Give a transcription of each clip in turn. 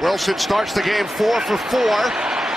Wilson starts the game four for four.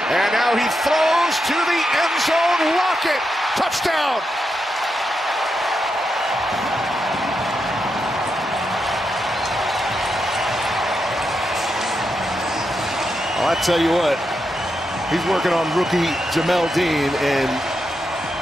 And now he throws to the end zone. Lockett. Touchdown. Well, I tell you what, he's working on rookie Jamel Dean, and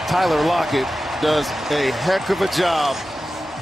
Tyler Lockett does a heck of a job.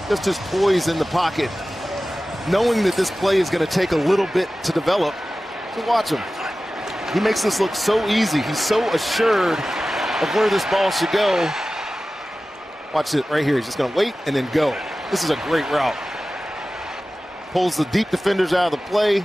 Just his poise in the pocket, knowing that this play is going to take a little bit to develop. So watch him. He makes this look so easy. He's so assured of where this ball should go. Watch it right here. He's just going to wait and then go. This is a great route. Pulls the deep defenders out of the play.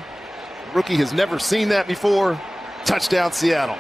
Rookie has never seen that before. Touchdown, Seattle.